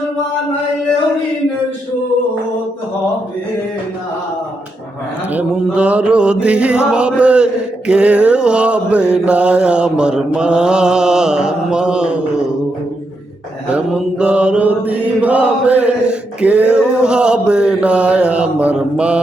পাপস বানাইলেও ঋণের শোধ হবে না। এমন দরদি ভাবে কেউ হবে না আমার মা। এমন দরদি ভাবে কেউ হবে না আমার মা।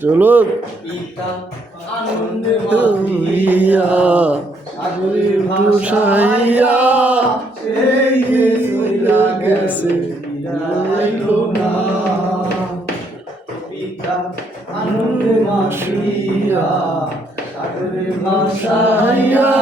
চলো। পিতা আনন্দে তুইয়া সাগরের ভাসাইয়া সেই যে চইলা গেছে ফিরাইলো না পিতা আনন্দে মাসিয়া সাগরে ভাসাইয়া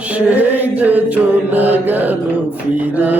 সেই যে চলে গেল, ফিরে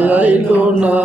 না।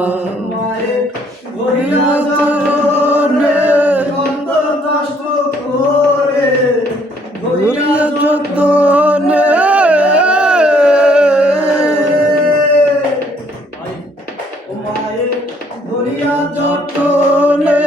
যত যতনে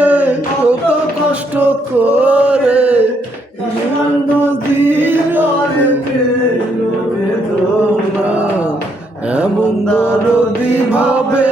কত কষ্ট করে এমন দরদি ভাবে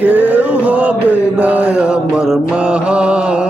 কেউ হবে না আমার মহা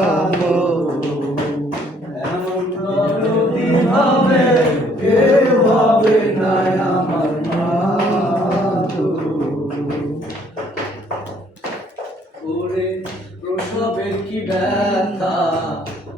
ব্যথা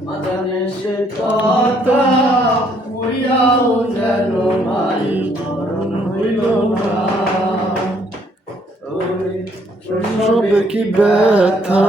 মাদানে সে কথা যেন মাই মরণ হইল না। সবে কি ব্যথা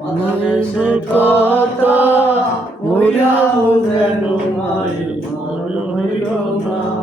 মানুষের কথা মরিয়াও যেন মায়ের মরণ হইল না।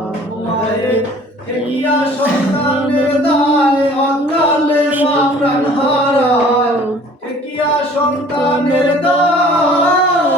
সন্তানের দায়।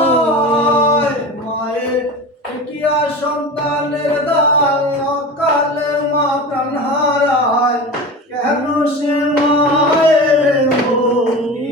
মায়ের ঠেকিয়া সন্তানের দায়, অকালে মা প্রাণ হারায়। কেন সে মায়ের মনি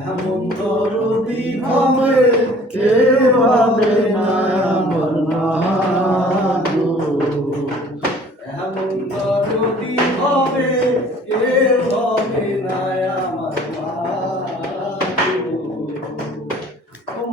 এমন দরদি হবে কেউ হবে না